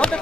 Ponte.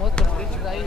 Otro, ahí.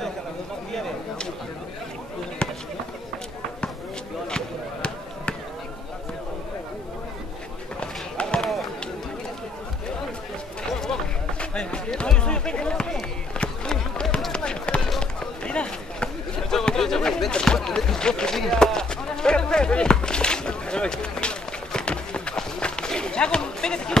Abre,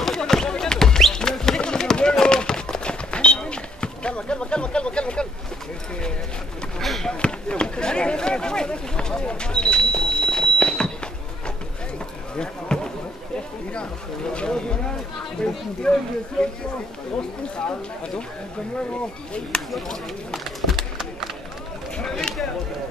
otro.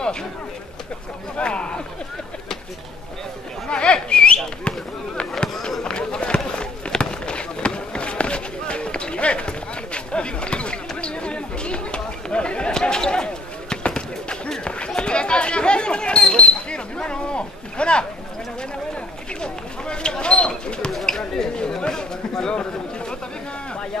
Vaya,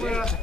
vaya.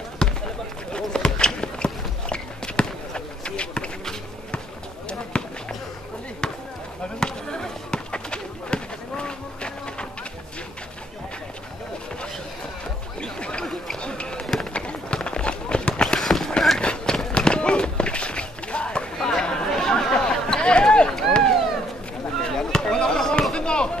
감 사.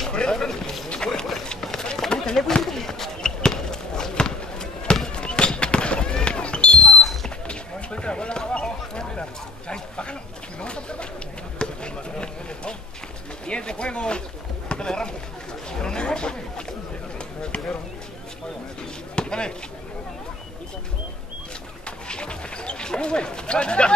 Come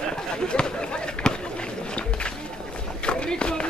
Thank you.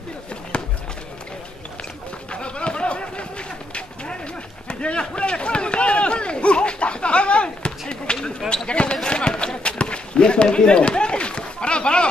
mixtecos. Diez al tiro. ¡Parado, parado!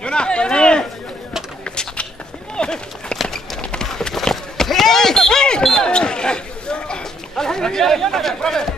¡Yuna!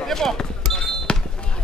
¡Tiempo!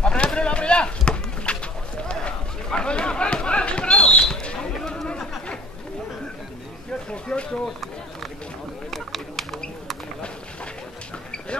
¡Abre ya, abre ya! ¡Ya,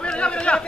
mira, ya, mira,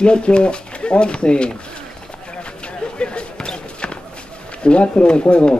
18, 11. 4 de juego.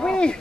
Güey.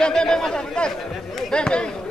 Ven, ven, ven, más atrás. Ven, ven.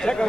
Čekaj,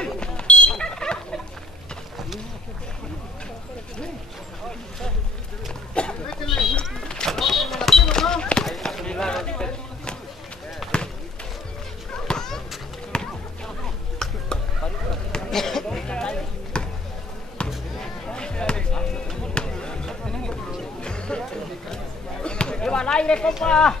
Dale, compa.